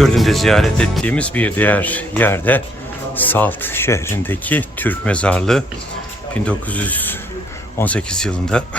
Ürdün'de ziyaret ettiğimiz bir diğer yerde Salt şehrindeki Türk mezarlığı 1918 yılında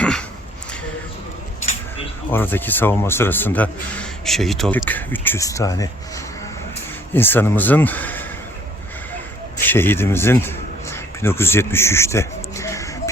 oradaki savunma sırasında şehit olduk. 300 tane insanımızın şehidimizin 1973'te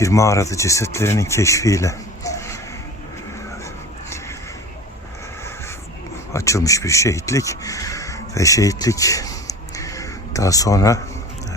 bir mağarada cesetlerinin keşfiyle açılmış bir şehitlik ve şehitlik daha sonra e,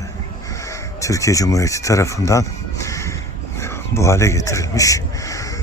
Türkiye Cumhuriyeti tarafından bu hale getirilmiş.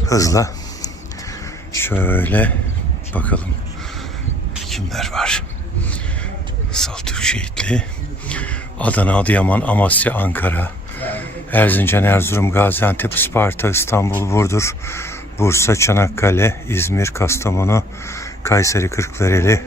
Hızla şöyle bakalım kimler var. Saltürk şehitliği Adana, Adıyaman, Amasya, Ankara Erzincan, Erzurum, Gaziantep, Isparta, İstanbul, Burdur, Bursa, Çanakkale, İzmir, Kastamonu, Kayseri, Kırklareli,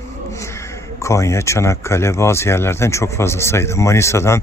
Konya, Çanakkale bazı yerlerden çok fazla sayıda. Manisa'dan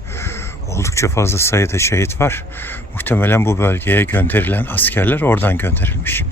oldukça fazla sayıda şehit var. Muhtemelen bu bölgeye gönderilen askerler oradan gönderilmiş.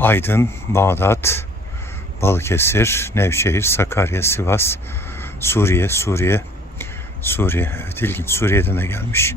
Aydın, Bağdat, Balıkesir, Nevşehir, Sakarya, Sivas, Suriye, Suriye, Suriye. Evet ilginç. Suriye'den de gelmiş.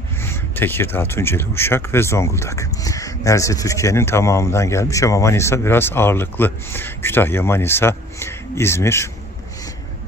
Tekirdağ, Tunceli, Uşak ve Zonguldak. Neredeyse Türkiye'nin tamamından gelmiş ama Manisa biraz ağırlıklı. Kütahya, Manisa, İzmir,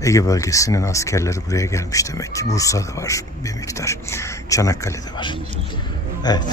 Ege bölgesinin askerleri buraya gelmiş demek ki. Bursa'da var bir miktar. Çanakkale'de var. Evet.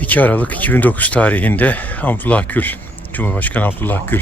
2 Aralık 2009 tarihinde Abdullah Gül, Cumhurbaşkanı Abdullah Gül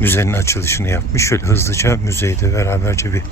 müzenin açılışını yapmış. Şöyle hızlıca müzeyi de beraberce bir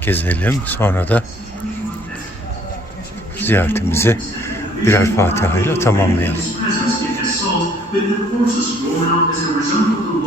gezelim. Sonra da ziyaretimizi birer Fatiha ile tamamlayalım.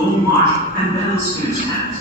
Long march and its hand.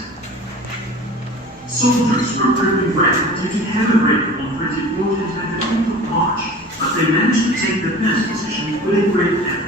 Soldiers were gripping bread due to heavy rain on 24th and 25th of March, but they managed to take the best position with a great effort.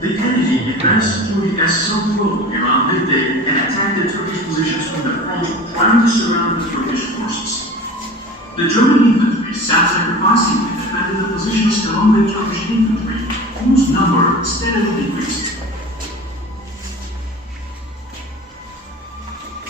The enemy advanced through the Assam road around midday and attacked the Turkish positions from the front, trying to surround the Turkish forces. The German whose number steadily decreased.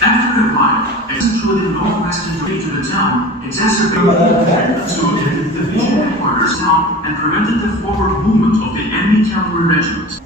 After a while, a the northwestern way to the town exacerbated the threat to the division headquarters town and prevented the forward movement of the enemy cavalry regiment.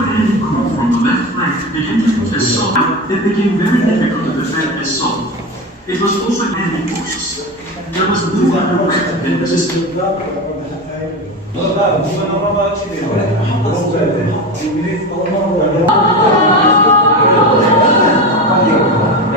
Enemy group from the left flank began to assault. It became very difficult to defend this assault. It was also enemy forces.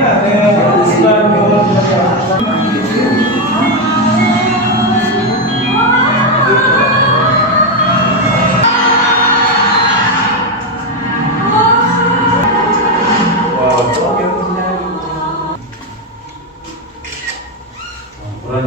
Yani İslam yolunda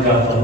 resist.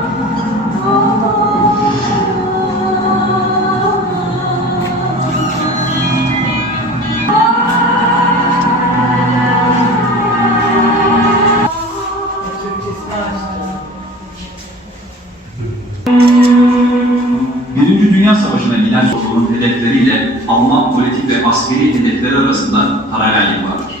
Birinci Dünya Savaşı'na giden toplumun hedefleriyle Alman politik ve askeri hedefleri arasında paralellik vardır.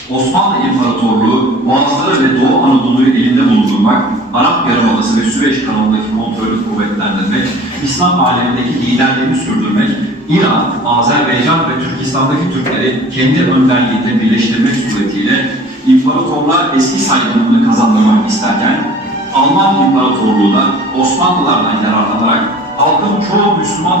Osmanlı İmparatorluğu, Boğazları ve Doğu Anadolu'yu elinde bulundurmak, Arap Yarımadası ve Süveyş kanalındaki kontrolü kuvvetlendirmek, İslam alemindeki liderliğini sürdürmek, İran, Azerbaycan ve Türkistan'daki Türkleri kendi önderliğinde birleştirmek suretiyle imparatorluğa eski saygınlığını kazandırmak isterken, Alman İmparatorluğu da Osmanlılardan yararlanarak halkın çoğu Müslüman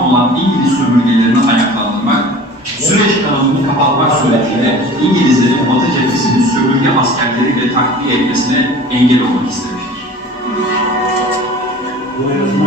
olan İngiliz sömürgelerini ayaklandırmak, Süreç kanalını kapatmak suretiyle İngilizlerin Batı cephesinin sömürge askerleriyle takviye etmesine engel olmak istemiştir.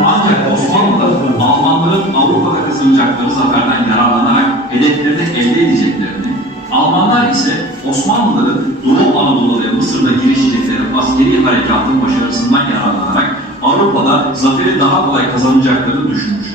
Ancak Osmanlılar Almanların Avrupa'da kazanacakları zaferden yararlanarak hedeflerini elde edeceklerini, Almanlar ise Osmanlıların Doğu Anadolu ve Mısır'da girişecekleri askeri harekatın başarısından yararlanarak Avrupa'da zaferi daha kolay kazanacaklarını düşünmüşlerdir.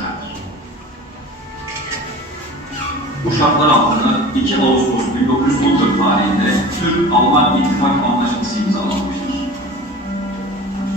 Şartlar altında 2 Ağustos 1914 tarihinde Türk-Alman İttifak Anlaşması imzalanmıştır.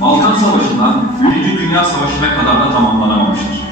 Balkan Savaşı'ndan Birinci Dünya Savaşı'na kadar da tamamlanamamıştır.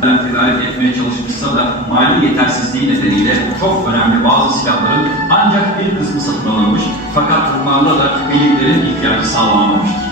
tedarik etmeye çalışmışsa da mali yetersizliği nedeniyle çok önemli bazı silahların ancak bir kısmı satın alınmış fakat bunlarla da birliklerin ihtiyacı sağlanamamıştır.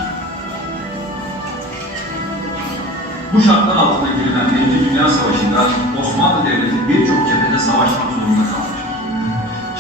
Bu şartlar altında girilen Birinci Dünya Savaşı'nda Osmanlı Devleti birçok cephede savaşmak zorunda kalmıştır.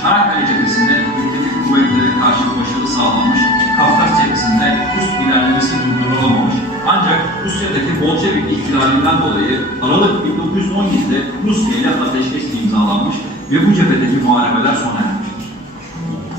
Çanakkale cephesinde müttefik kuvvetlere karşı başarı sağlanmış, Kafkas cephesinde Rus ilerlemesi durdurulamamış. Ancak Rusya'daki Bolşevik ihtilalinden dolayı Aralık 1917'de Rusya ile ateşkes imzalanmış ve bu cephedeki muharebeler sona ermiştir.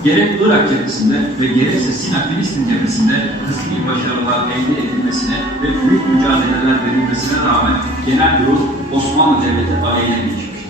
Gerek Irak cephesinde ve gerekse Sinak Filistin cephesinde kısmi başarılar elde edilmesine ve büyük mücadeleler verilmesine rağmen genel durum Osmanlı Devleti aleyhine geçmiştir.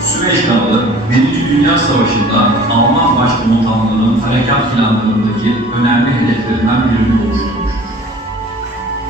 Süveyş kanalı, Birinci Dünya Savaşı'nda Alman Başkomutanlığı'nın harekat planlarındaki önemli hedeflerinden birini oluşturmuştur.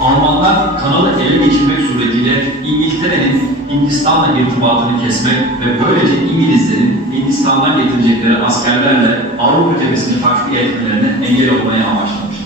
Almanlar kanalı ele geçirmek suretiyle İngiltere'nin Hindistan'la irtibatını kesmek ve böylece İngilizlerin Hindistan'dan getirecekleri askerlerle Avrupa cephesini takviye etmelerine engel olmaya amaçlamıştır.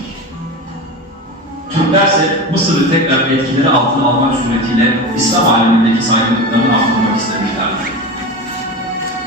Türkler ise Mısır'ı tekrar etkileri altına almak suretiyle İslam alemindeki saygınlıklarını arttırmak istemişlerdir.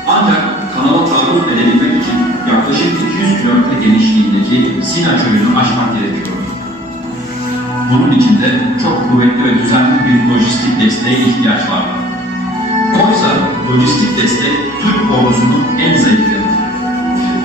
Ancak kanala taarruz edebilmek için yaklaşık 200 kilometre genişliğindeki Sina çölünü aşmak gerekiyordu. Bunun için de çok kuvvetli ve düzenli bir lojistik desteğe ihtiyaç vardı. Oysa lojistik destek Türk ordusunun en zayıf yanıdır.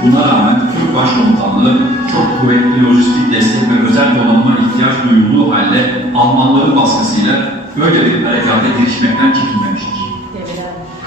Buna rağmen Türk Başkomutanlığı çok kuvvetli lojistik destek ve özel donanıma ihtiyaç duyulduğu halde Almanların baskısıyla böyle bir harekata girişmekten çekinmemiştir.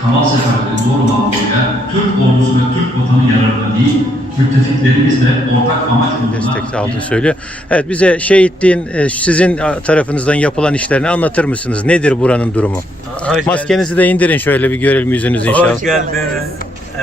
Kanal seferleri doğrudan doğruya Türk ordusu ve Türk vatanı yararına değil, müttefiklerimizle ortak amaç destek aldığını söylüyor. Evet bize şehitliğin e, sizin tarafınızdan yapılan işlerini anlatır mısınız? Nedir buranın durumu? Hoş Maskenizi de indirin şöyle bir görelim yüzünüzü inşallah. Hoş geldiniz. Ee,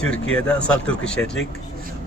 Türkiye'de Asal Türk Şehitlik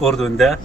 Ordun'da.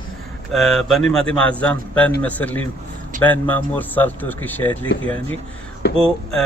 Ee, benim adım Azam. Ben Mısırlıyım. Ben Mamur Sal Türk Şehitlik yani. Bu ee,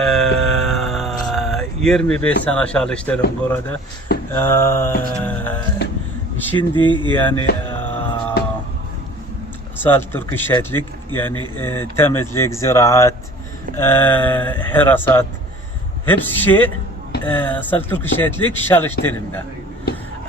25 sene çalıştım burada. Ee, şimdi yani ee, Sal Türk Şehitlik yani e, temizlik, ziraat, e, hirasat hepsi şey e, Sal Türk Şehitlik çalıştığımda.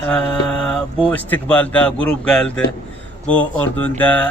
E, bu istikbalda grup geldi. Bu Ordun'da,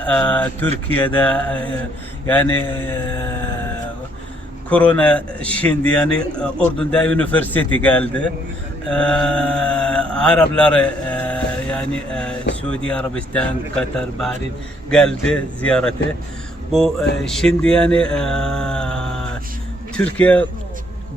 e, Türkiye'de e, yani e, korona şimdi yani e, Ordun'da üniversite geldi. E, Arapları e, yani e, Suudi Arabistan, Katar, Bahreyn geldi ziyarete. Bu e, şimdi yani e, Türkiye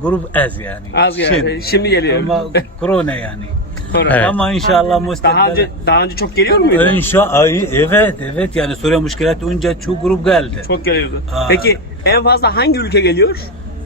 grup az yani. Az yani, şimdi geliyor. Ama korona yani. Korona. Evet. Ama inşallah Daha müstakbel. önce daha önce çok geliyor muydu? İnşallah evet evet yani Suriye müşkilat önce çok grup geldi. Çok geliyordu. Aa. Peki en fazla hangi ülke geliyor?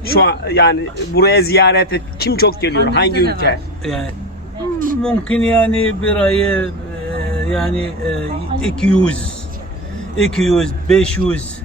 Şu an yani buraya ziyarete kim çok geliyor? Hangi de ülke? Yani mümkün yani bir ayı e, yani e, 200 200 500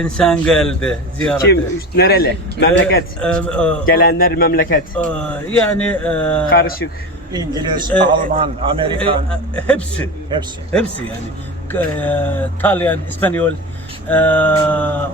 insan geldi ziyarete. Kim? Nereli? Memleket. E, e, e, Gelenler memleket. e, yani e, Karışık. İngiliz, e, Alman, Amerikan e, hepsi hepsi. hepsi yani e, İtalyan, İspanyol, e,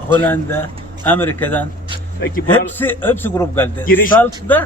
Hollanda, Amerika'dan Peki bu hepsi hepsi grup geldi. Giriş- Salt'da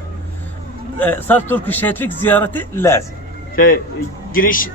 e, Türk Şehitlik ziyareti lazım. şey, giriş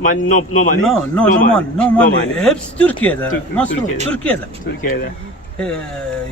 man, no, no money. No, no, no, money, no money. money. Hepsi Türkiye'de. Türk- Nasıl? Türkiye'de. Türkiye'de. Türkiye'de. Ee,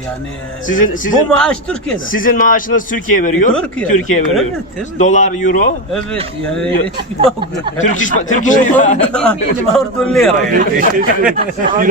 yani Sizin- sizin- bu maaş Türkiye'de. Sizin maaşınız Türkiye veriyor. Türkiye. Türkiye veriyor. Evet, evet. Dolar, euro. Evet yani. Türk iş, Türk iş Ordu lira.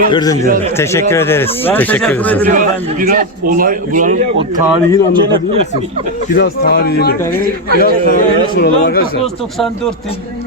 Gördün? Teşekkür ederiz. Ben teşekkür, teşekkür ederiz. efendim. Biraz olay buranın o tarihini anlatabilir misin? Biraz tarihini. Biraz tarihini soralım arkadaşlar. 1994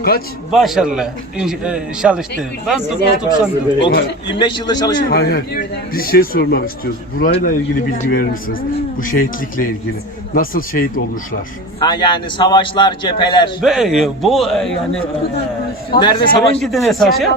Kaç? başarılı e, çalıştım. Ben 1994. 25 yılda çalıştım. Hayır, hayır. Biz şey sormak istiyoruz. Burayla ilgili bilgi verir misiniz? Bu şehitlikle ilgili. Nasıl şehit olmuşlar? Ha yani savaşlar, cepheler. Ve e, bu e, yani e, Nerede savaş? Birinci Savaşı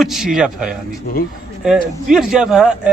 üç cephe yani. E, bir cephe e,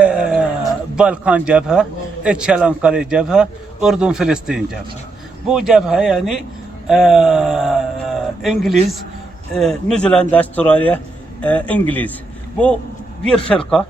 Balkan cephe, e, Çanakkale cephe, Ürdün Filistin cephe. Bu cephe yani e, İngiliz, e, New Zealand, Avustralya, e, İngiliz. Bu bir fırka,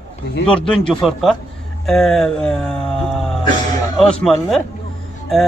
dördüncü fırka. E, e, Osmanlı e,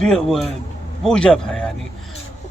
bir, bu, cephe yani.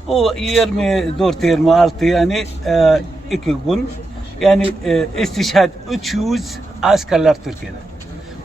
Bu 24-26 yani e, iki gün yani e, istişhad 300 askerler Türkiye'de.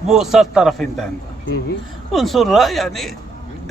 Bu salt tarafından. Bundan sonra yani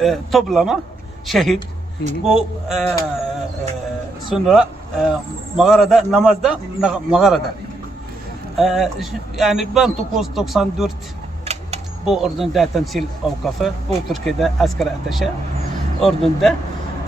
e, toplama şehit. Bu e, e, sonra e, mağarada namazda na- mağarada. E, yani ben 1994 bu ordunda temsil avkafı, bu Türkiye'de asker ateşe ordunda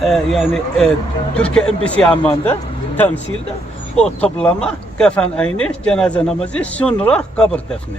e, yani e, Türkiye Embisi Amman'da temsilde bu toplama kefen aynı cenaze namazı sonra kabir defni.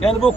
Yani bu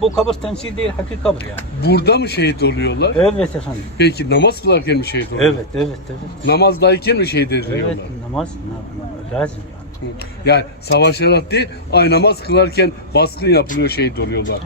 bu kabir temsil değil hakiki kabir yani. Burada mı şehit oluyorlar? Evet efendim. Peki namaz kılarken mi şehit oluyorlar? Evet evet evet. Namazdayken mi şehit ediliyorlar? Evet namaz na- na- lazım yani. Yani savaşarak değil, ay namaz kılarken baskın yapılıyor şehit oluyorlar.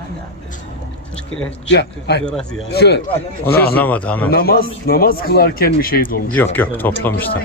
Türkiye Ya, çok hayır. biraz ya. Şöyle, Onu anlamadı anlamadı. Namaz namaz kılarken mi şehit olmuş? Yok yok toplamışlar.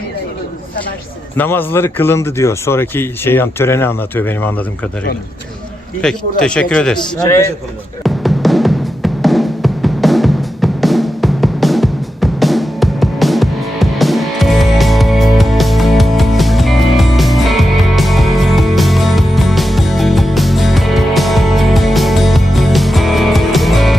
Namazları kılındı diyor. Sonraki şey töreni anlatıyor benim anladığım kadarıyla. Peki teşekkür ederiz. Teşekkür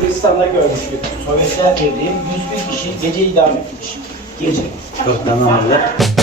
Kırgızistan'da görmüştük. Sovyetler Birliği 101 kişi gece idam etmiş. Gece. Dört tane